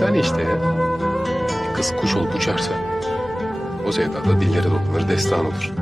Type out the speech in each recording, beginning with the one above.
Efsane işte ya. Bir kız kuş olup uçarsa o sevdada dillere dokunur, destan olur.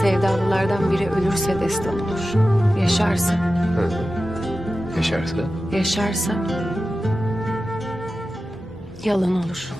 Sevdalılardan biri ölürse destan olur. Yaşarsa, Hı. Yaşarsa yaşarsa yalan olur.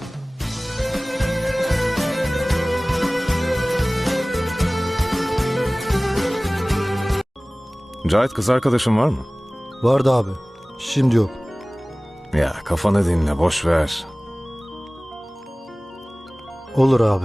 Cahit kız arkadaşın var mı? Vardı abi. Şimdi yok. Ya kafanı dinle boş ver. Olur abi.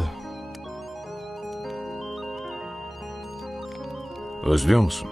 Özlüyor musun?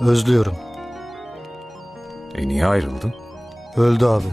Özlüyorum. E niye ayrıldın? Öldü abi.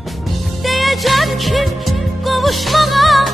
diyeceğim ki kavuşmana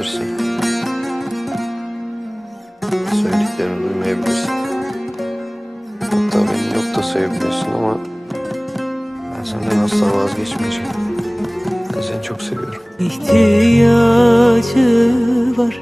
gelebilirsin. Söylediklerimi duymayabilirsin. Hatta beni yok da sevebilirsin ama ben senden asla vazgeçmeyeceğim. Ben seni çok seviyorum. İhtiyacı var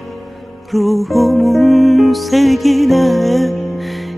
ruhumun sevgine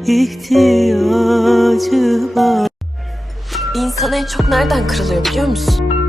ihtiyacı var. İnsan en çok nereden kırılıyor biliyor musun?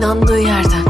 İnandığı yerden.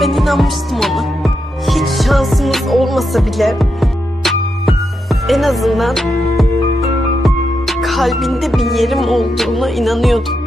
Ben inanmıştım ona. Hiç şansımız olmasa bile en azından kalbinde bir yerim olduğuna inanıyordum.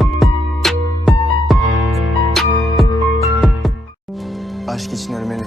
Aşk için ölmeli.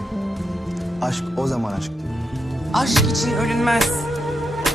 Aşk o zaman aşk. Aşk için ölünmez.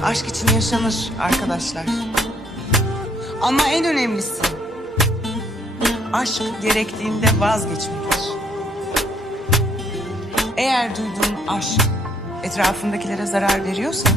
Aşk için yaşanır arkadaşlar. Ama en önemlisi aşk gerektiğinde vazgeçmektir. Eğer duyduğun aşk etrafındakilere zarar veriyorsa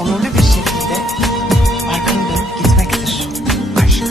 onurlu bir şekilde arkanı dönüp gitmektir aşk.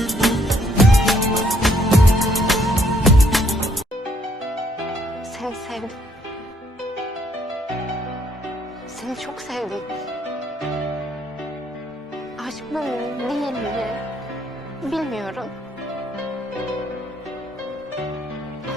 Seni sevdim. Seni çok sevdim. Aşk mu değil mi? Bilmiyorum.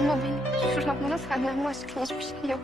Ama benim şuramda senden başka hiçbir şey yok.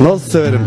Nasıl severim?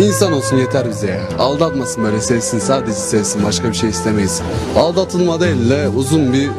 İnsan olsun yeter bize ya. Aldatmasın böyle sevsin sadece sevsin başka bir şey istemeyiz. Aldatılma değil de uzun bir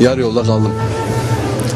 yarı yolda kaldım.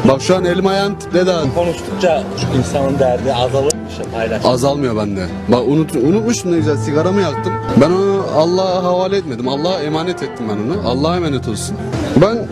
Bak şu an elim ayağım titredi ha. Konuştukça insanın derdi azalırmış paylaş. Azalmıyor bende. Bak unut, unutmuşum ne güzel sigaramı yaktım. Ben onu Allah'a havale etmedim. Allah'a emanet ettim ben onu. Allah'a emanet olsun. Ben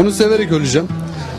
onu severek öleceğim.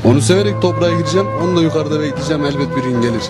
Onu severek toprağa gireceğim. Onu da yukarıda bekleyeceğim. Elbet bir gün gelir.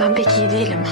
Ben pek iyi değilim.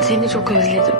Seni çok özledim.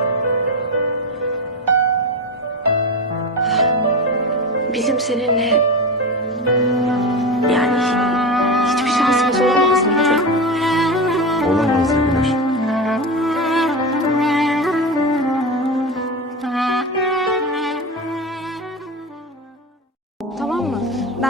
bizim seninle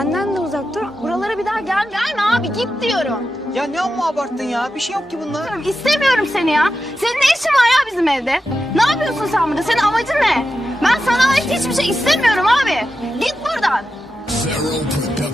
Benden de uzak dur. Buralara bir daha gelme. Gelme abi git diyorum. Ya ne amma abarttın ya? Bir şey yok ki bunda. İstemiyorum seni ya. Senin ne işin var ya bizim evde? Ne yapıyorsun sen burada? Senin amacın ne? Ben sana ait hiçbir şey istemiyorum abi. Git buradan.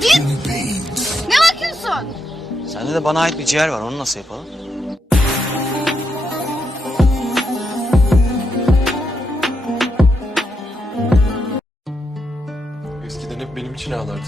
Git. Ne bakıyorsun? Sende de bana ait bir ciğer var. Onu nasıl yapalım? İçin ağlardın.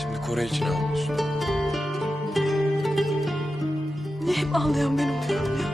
Şimdi Kore için ağlıyorsun. Hep ağlayan ben oluyorum ya.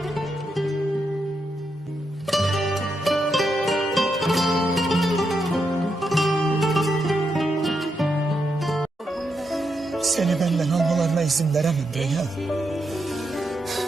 Seni benden almalarına izin veremem ben ya.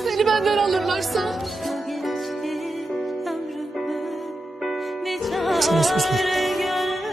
Seni benden alırlarsa Sana ver.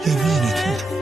Yemin ediyorum.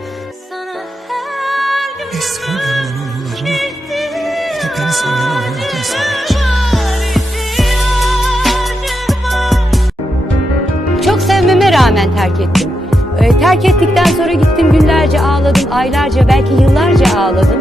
Çok sevmeme rağmen terk ettim. Ee, terk ettikten sonra gittim günlerce ağladım, aylarca belki yıllarca ağladım.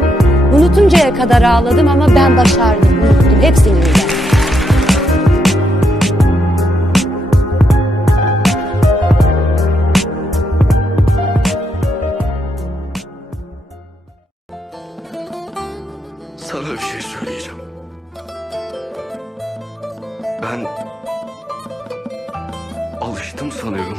Unutuncaya kadar ağladım ama ben başardım, unuttum hepsini birden.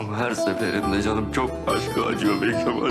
Ama her seferinde canım çok başka acıyor be Kemal.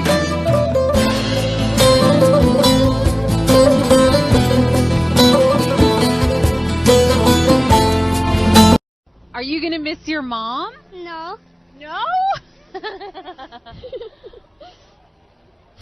Are you gonna miss your mom? No. No?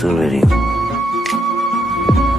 sır vereyim.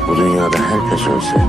Bu dünyada herkes ölse,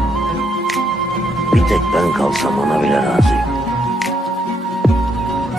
bir tek ben kalsam ona bile razıyım.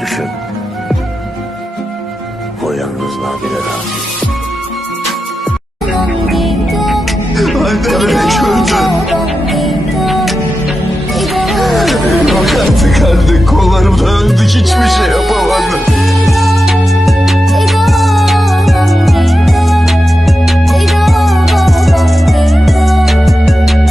Düşün. O yalnızlığa bile razıyım. Anne beni gördü. Fakat tıkandı. Kollarımda öldük. Hiçbir şey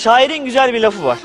Şairin güzel bir lafı var.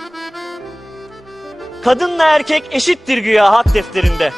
Kadınla erkek eşittir güya hak defterinde.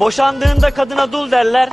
Boşandığında kadına dul derler,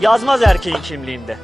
yazmaz erkeğin kimliğinde.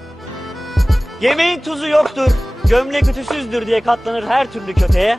Yemeğin tuzu yoktur, gömlek ütüsüzdür diye katlanır her türlü köpeğe.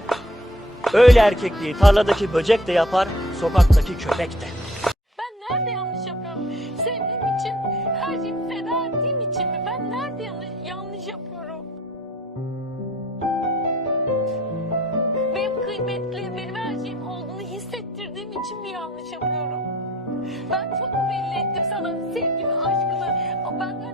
Öyle erkekliği tarladaki böcek de yapar, sokaktaki köpek de.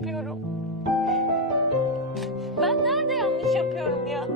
Yapıyorum? Ben nerede yanlış yapıyorum ya?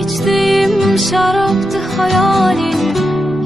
İçtiğim şaraptı hayalin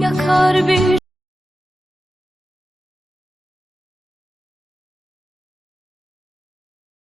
Yakar bir